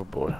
Oh boy.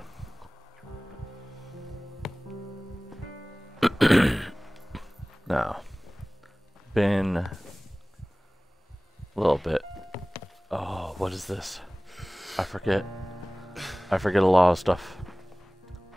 now, been a little bit. Oh, what is this? I forget. I forget a lot of stuff.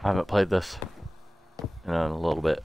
I haven't played this in a little bit.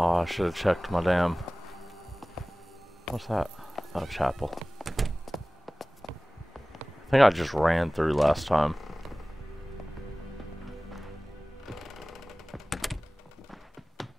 Oh, I should have checked my damn. What's that? Oh, chapel. I think I just ran through last time.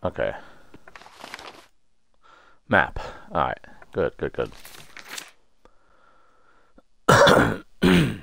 Okay. Map. Alright. Good, good, good. so I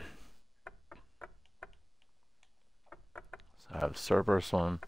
have Cerberus one,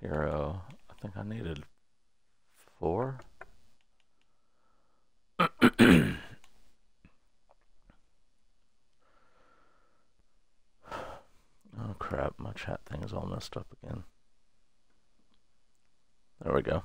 Hero. I think I needed four. oh crap, my chat thing is all messed up again. There we go.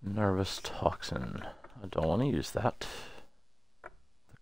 Nervous toxin. I don't want to use that.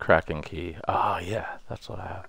Kraken key. Ah, yeah, that's what I have.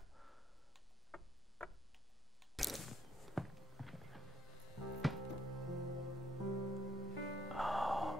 Oh.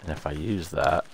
And if I use that...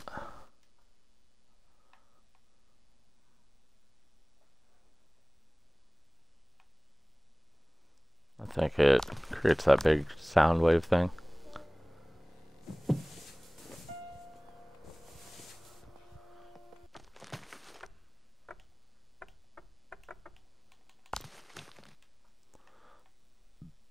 I think it creates that big sound wave thing.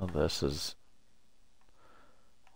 Oh, this is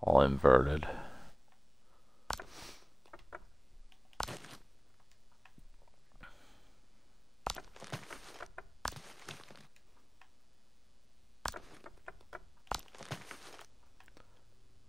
all inverted.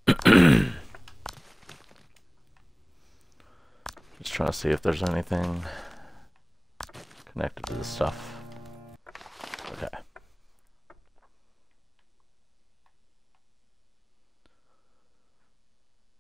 Just trying to see if there's anything connected to this stuff. Okay.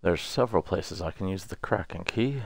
There's several places I can use the Kraken key.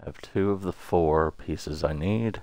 I have two of the four pieces I need.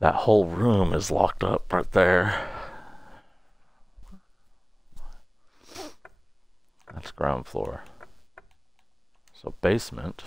That whole room is locked up right there. That's ground floor. So basement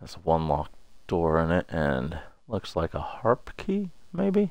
has one locked door in it and looks like a harp key, maybe?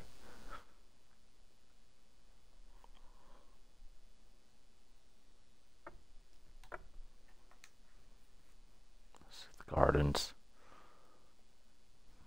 Gardens.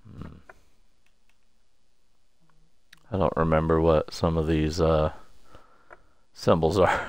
Hmm. I don't remember what some of these uh, symbols are.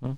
hmm?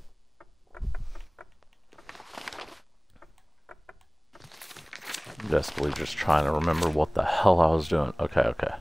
I'm desperately just trying to remember what the hell I was doing. Okay, okay.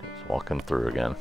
Just walking through again.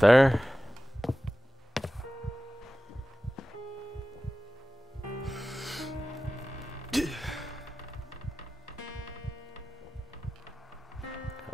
There.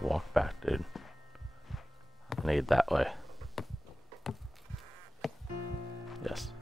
Walk back, dude. Need that way. Yes.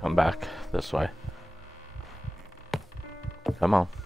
Come back this way. Come on.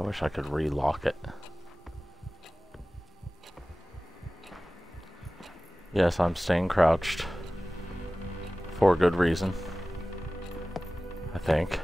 I wish I could relock it. Yes, I'm staying crouched. For a good reason. I think.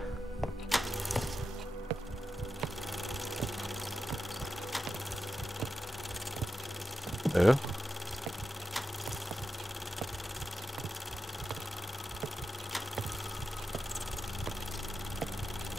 Ooh.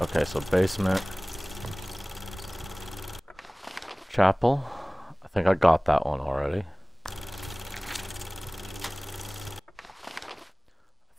Okay, so basement. Chapel. I think I got that one already. I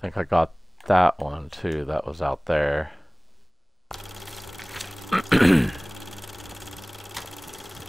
think I got that one too. That was out there.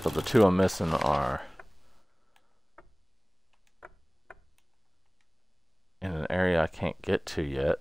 so the two I'm missing are in an area I can't get to yet.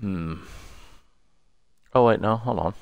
Hmm. Oh wait, no, hold on.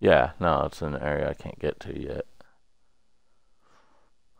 Yeah, no, it's an area I can't get to yet.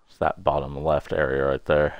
It's that bottom left area right there.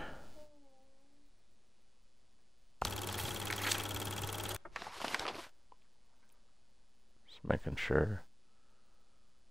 Just making sure.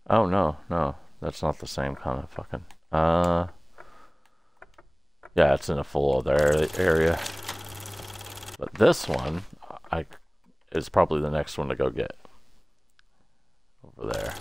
Oh, no, no. That's not the same kind of fucking... Uh... Yeah, it's in a full other area. But this one, I is probably the next one to go get. Over there.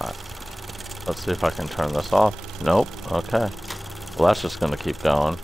Alright. Let's see if I can turn this off. Nope. Okay. Well, that's just going to keep going.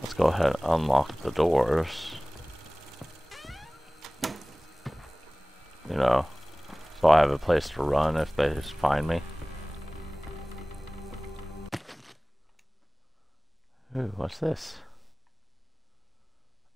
Let's go ahead and unlock the doors. You know, so I have a place to run if they find me. What's this?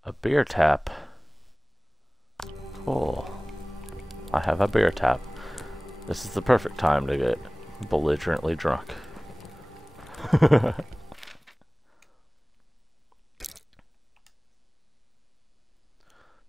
A beer tap. Cool. I have a beer tap. This is the perfect time to get belligerently drunk. the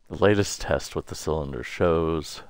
latest test with the cylinder shows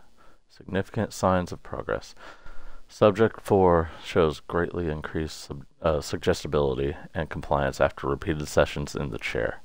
significant signs of progress. Subject 4 shows greatly increased uh, suggestibility and compliance after repeated sessions in the chair.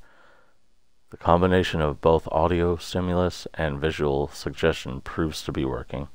The combination of both audio stimulus and visual suggestion proves to be working.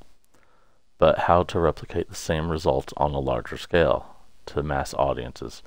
But how to replicate the same results on a larger scale to mass audiences?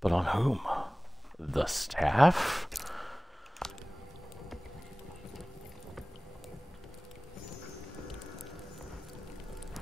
But on whom? The staff?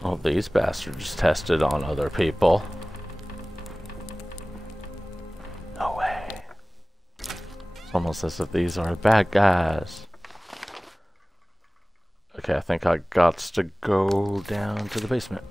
Oh, these bastards tested on other people. No way. It's almost as if these are bad guys. Okay, I think I got to go down to the basement.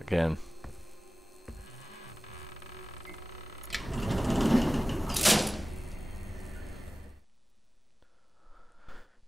Again.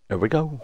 Here we go.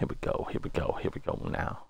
Here we go, here we go, here we go now.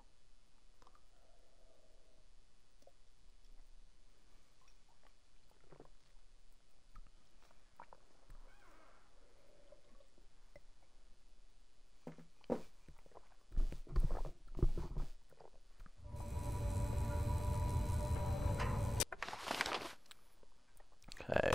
Okay,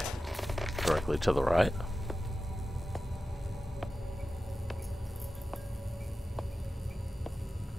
to the right.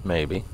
Maybe.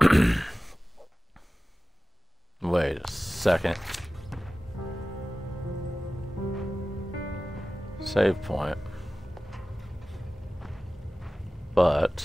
Wait a second. Save point. But...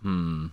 Hmm.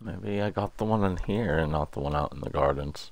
Maybe I got the one in here and not the one out in the gardens.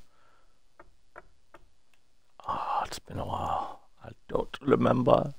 Ah, oh, it's been a while. I don't remember.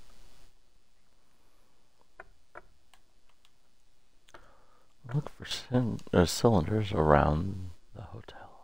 Uh, cylinders around the hotel.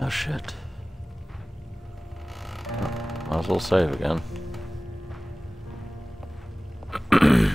No shit. Oh, might as well save again.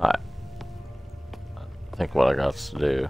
I think what I got to do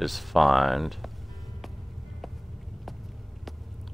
is find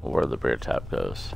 where the beer tap goes.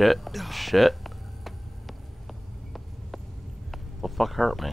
Shit. Shit. Fuck hurt me?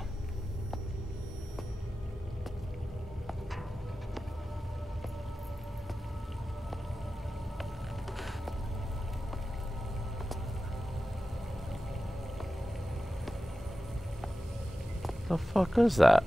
The fuck is that?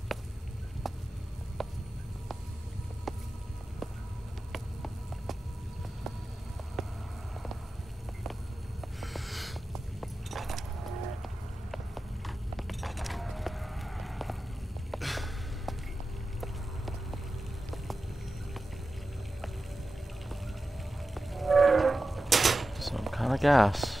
Gas.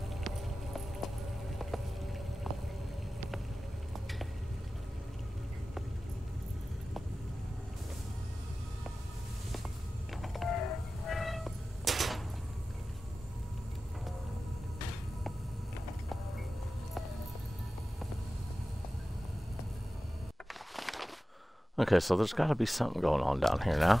Okay, so there's got to be something going on down here now.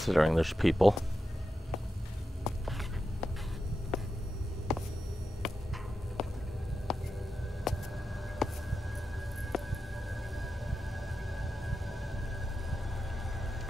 Considering there's people.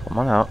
Come on out.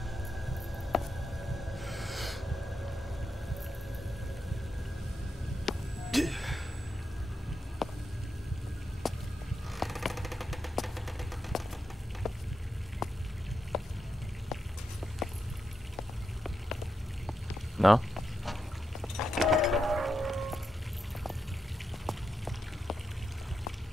No?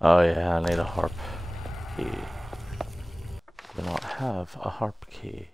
Oh yeah, I need a harp key. Do not have a harp key.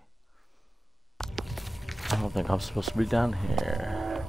I don't think I'm supposed to be down here.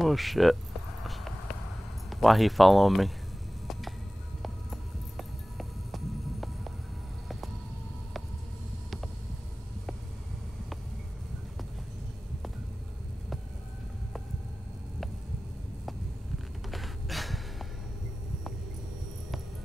Oh shit. Why he following me?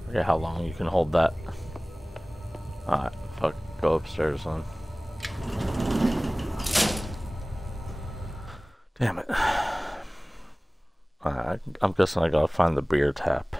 Forget how long you can hold that. Alright, fuck, go upstairs then. Damn it. Alright, I'm guessing I gotta find the beer tap.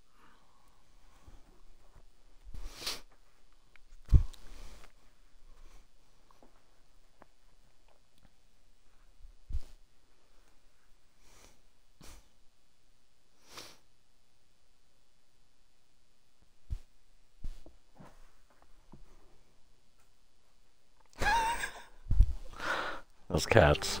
Those cats.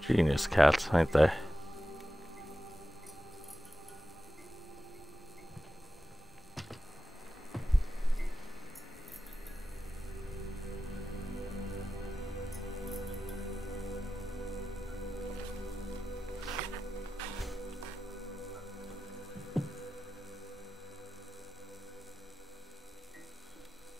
Genius cats, ain't they?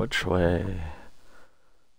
Which way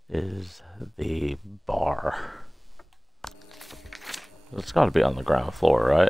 is the bar? It's got to be on the ground floor, right?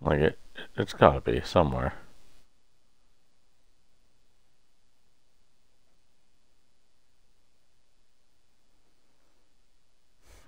Like it, it's got to be somewhere.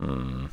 Hmm.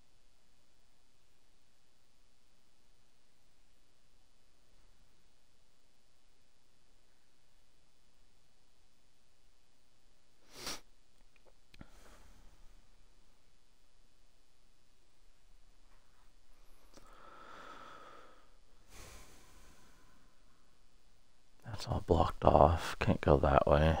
That's all blocked off. Can't go that way.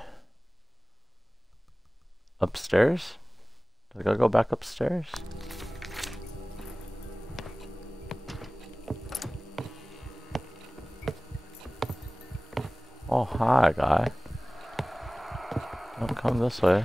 Upstairs? Do I gotta go back upstairs? Oh, hi, guy. Don't come this way.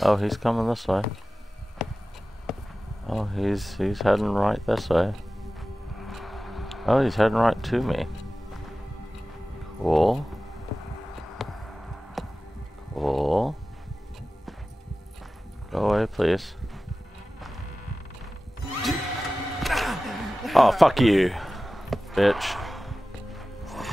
Oh, he's coming this way. Oh, he's he's heading right this way. Oh, he's heading right to me. Cool. Please. Oh, fuck you, bitch.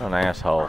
An asshole.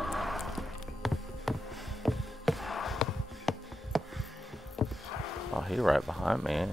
Oh, he right behind me.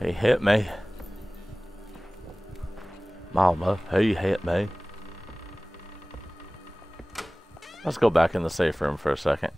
He hit me. Mama, he hit me. Let's go back in the safe room for a second.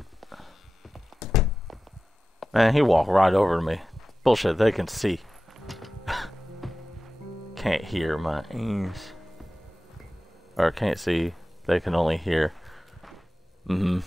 Man, he walked right over to me. Bullshit, they can see. can't hear my ears. Or can't see. They can only hear. Mm-hmm.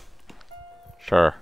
Sure.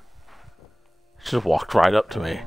Just walked right up to me.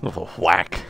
Just a whack.